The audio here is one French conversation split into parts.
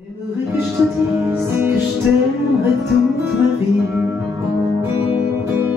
J'aimerais que je te dise que je t'aimerais toute ma vie?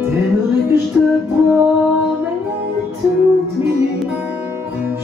T'aimerais que je te promette toutes mes nuits?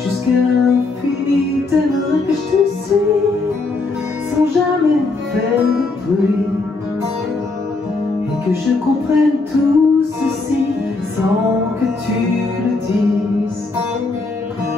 Jusqu'à l'infini, t'aimerais que je te suis sans jamais faire de bruit? Et que je comprenne tout ceci sans que tu le dises.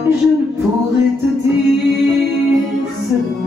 Et je ne pourrais te dire ce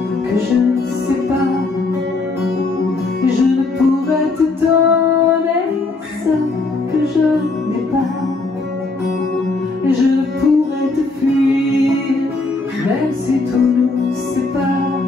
même si tout nous sépare.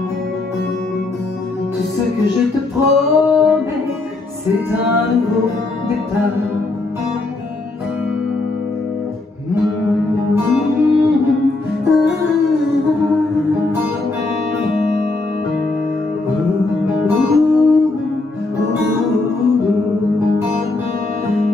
Tout ce que je te promets, c'est un nouveau départ.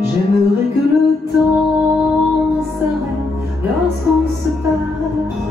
J'aimerais que le temps s'arrête lorsqu'on se parle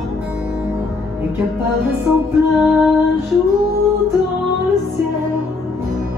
et qu'apparaisse en plein jour dans le ciel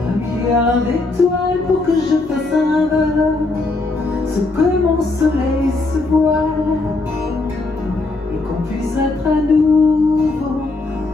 un milliard d'étoiles pour que je fasse un vœu, ce que mon soleil se voile et qu'on puisse être à nouveau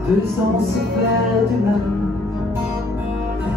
deux ans se faire du mal.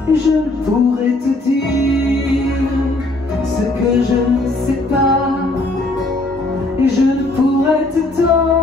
Et je pourrais te dire ce que je ne sais pas. Et je ne pourrais te donner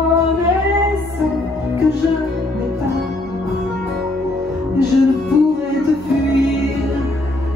je ne pourrais te fuir,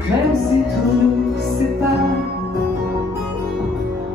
même si tout nous sépare.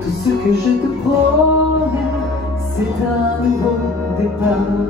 Tout ce que je te promets, c'est un nouveau départ.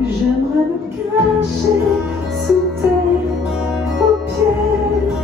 J'aimerais me cacher sous tes paupières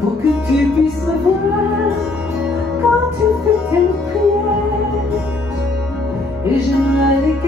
pour que tu puisses me voir quand tu fais tes prières. Et j'aimerais les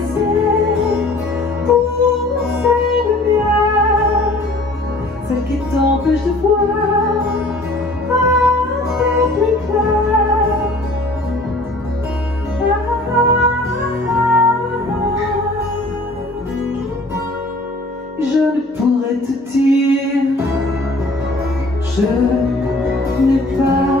je n'ai pas,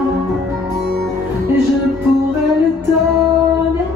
et je pourrais le donner,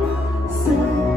ce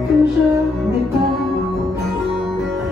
que je n'ai pas,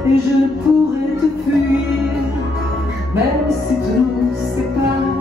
et je pourrais te fuir, même si tout nous sépare.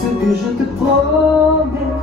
Ce que je te promets,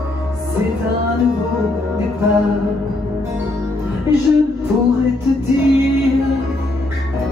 c'est un nouveau départ. Et je pourrais te dire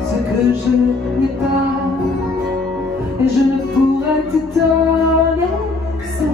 ce que je n'ai pas. Et je ne pourrais te donner ce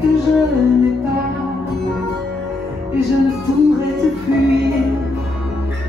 que je n'ai pas. Et je ne pourrais te fuir,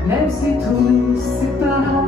même si tout nous sépare.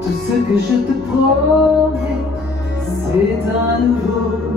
Tout ce que je te promets, c'est un nouveau.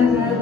presence.